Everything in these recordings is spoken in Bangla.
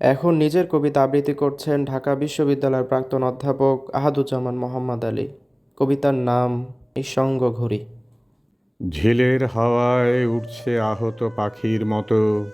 এখন নিজের কবিতা আবৃত্তি করছেন ঢাকা বিশ্ববিদ্যালয়ের প্রাক্তন অধ্যাপক আহাদুজ্জামান মোহাম্মদ আলী। কবিতার নাম নিঃসঙ্গ ঘুড়ি। ঝিলের হাওয়ায় উঠছে আহত পাখির মতো।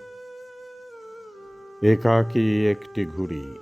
একাকী একটি ঘুড়ি।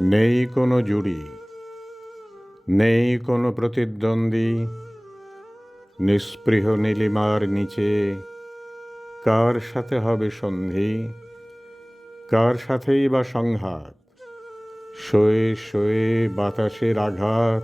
নেই কোনো জুড়ি। নেই কোনো প্রতিদ্বন্দ্বী। নিস্পৃহ নীলিমার নিচে কার সাথে হবে সন্ধি? কার সাথেই বা সংঘাত? শোয়ে শোয়ে বাতাসের আঘাত,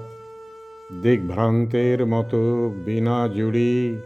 দিগ্ভ্রান্তের মতো বিনা জুড়ি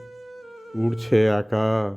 উড়ছে একা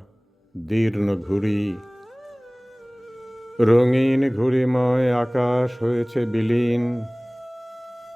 দীর্ণ ঘুড়ি। রঙিন ঘুড়িময় আকাশ হয়েছে বিলীন,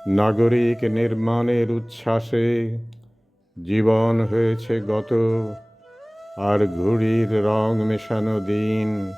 নাগরিক নির্মাণের উচ্ছ্বাসে জীবন হয়েছে গত, আর ঘুড়ির রং মেশানো দিন।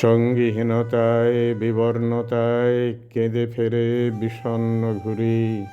সঙ্গীহীনতায় বিবর্ণতায় কেঁদে ফেরে বিষণ্ন ঘুরি।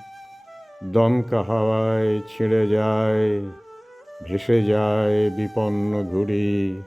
দমকা হাওয়ায় ছিঁড়ে যায়, ভেসে যায় বিপন্ন ঘুরি।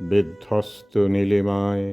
বিধ্বস্ত নীলিমায়